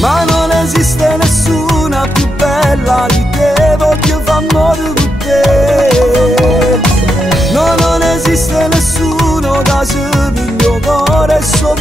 Ma non esiste nessuna più bella di te Voglio fa amore con te. No, non esiste nessuno da subito cuore e suo